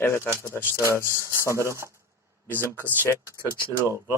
Evet arkadaşlar sanırım bizim kızçe kökçülü oldu.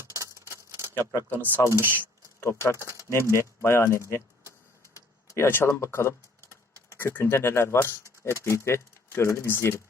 Yapraklarını salmış. Toprak nemli, bayağı nemli. Bir açalım bakalım kökünde neler var. Hep birlikte görelim, izleyelim.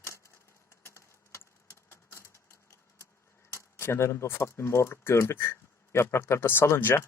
Kenarında ufak bir morluk gördük. Yaprakları da salınca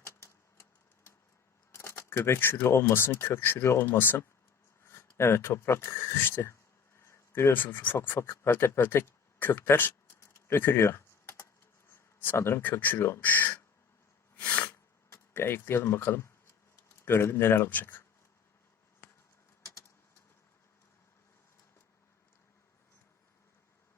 göbek çürüğü olmasın, kök çürüğü olmasın. Evet toprak işte görüyorsunuz ufak ufak pelte pelte kökler dökülüyor. Sanırım kök olmuş. Bir ayıklayalım bakalım. Görelim neler olacak.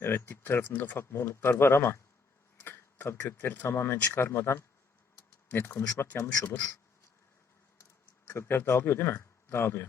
Evet dip tarafında ufak morluklar var ama tabii kökleri tamamen çıkarmadan net konuşmak yanlış olur. Kökler dağılıyor değil mi? Dağılıyor.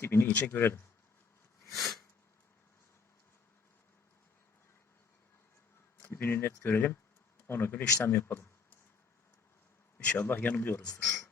Dibini iyice görelim. Dibini net görelim. Ona göre işlem yapalım. İnşallah yanılıyoruzdur.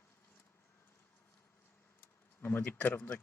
Ama dip tarafında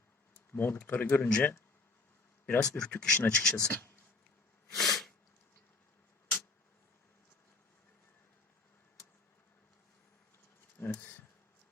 morlukları görünce biraz ürktük işin açıkçası. Evet.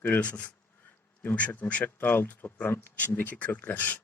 Görüyorsunuz. Yumuşak yumuşak dağıldı toprağın içindeki kökler.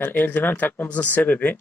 Yani eldiven takmamızın sebebi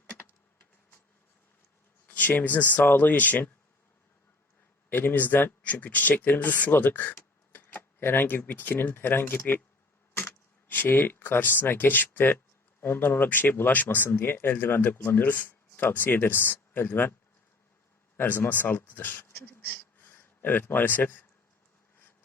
çiçeğimizin sağlığı için elimizden çünkü çiçeklerimizi suladık. Herhangi bir bitkinin herhangi bir şeyi karşısına geçip de ondan ona bir şey bulaşmasın diye eldivende kullanıyoruz. Tavsiye ederiz. Eldiven her zaman sağlıklıdır. Evet maalesef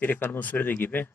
Dilek Hanım'ın söylediği gibi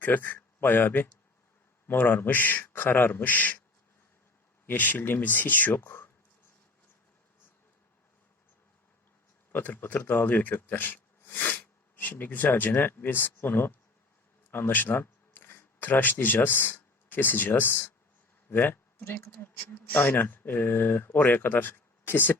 kök bayağı bir morarmış, kararmış. Yeşilliğimiz hiç yok. Patır patır dağılıyor kökler. Şimdi güzelce ne biz bunu anlaşılan tıraşlayacağız, keseceğiz ve Buraya kadar aynen eee, oraya kadar kesip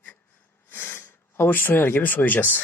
havuç soyar gibi soyacağız.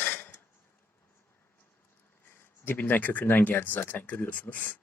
Dibinden kökünden geldi zaten görüyorsunuz.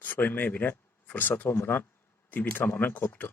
Soymaya bile fırsat olmadan dibi tamamen koptu.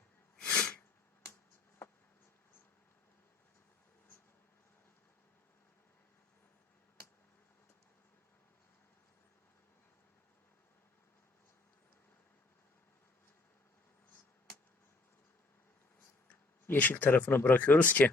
Yeşil tarafını bırakıyoruz ki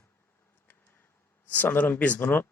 sanırım biz bunu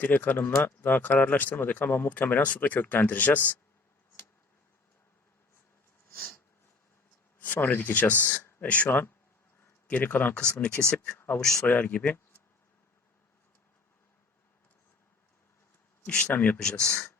Dilek Hanım'la daha kararlaştırmadık ama muhtemelen suda köklendireceğiz. Sonra dikeceğiz. Ve şu an geri kalan kısmını kesip havuç soyar gibi işlem yapacağız.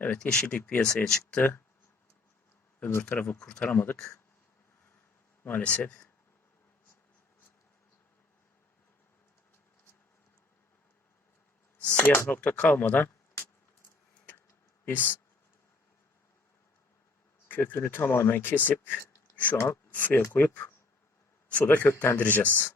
Evet yeşillik piyasaya çıktı. Öbür tarafı kurtaramadık. Maalesef. Siyah nokta kalmadan biz kökünü tamamen kesip şu an suya koyup suda köklendireceğiz.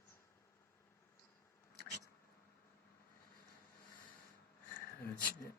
Evet şimdi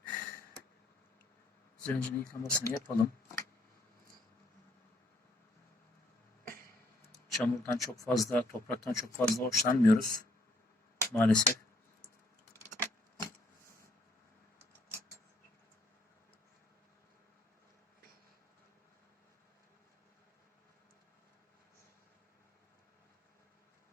zencini yıkamasını yapalım. Çamurdan çok fazla, topraktan çok fazla hoşlanmıyoruz. Maalesef.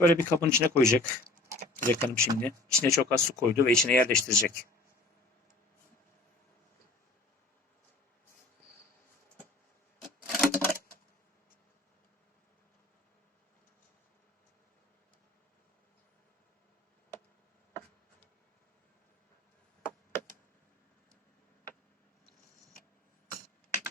Böyle bir kabın içine koyacak. Dilek Hanım şimdi. İçine çok az su koydu ve içine yerleştirecek.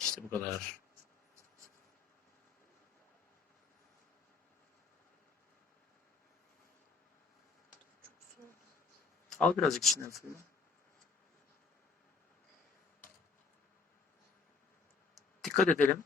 İşte bu kadar. Al birazcık içinden suyunu. Dikkat edelim.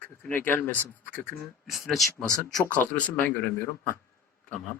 Köküne gelmesin. Kökünün üstüne çıkmasın. Çok kaldırıyorsun ben göremiyorum. Hah, tamam.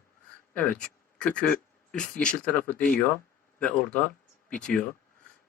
Evet. Kökü üst yeşil tarafı değiyor ve orada bitiyor.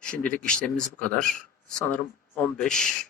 Şimdilik işlemimiz bu kadar. Sanırım 15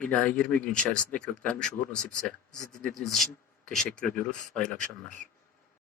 ila 20 gün içerisinde köklenmiş olur nasipse. Bizi dinlediğiniz için teşekkür ediyoruz. Hayırlı akşamlar.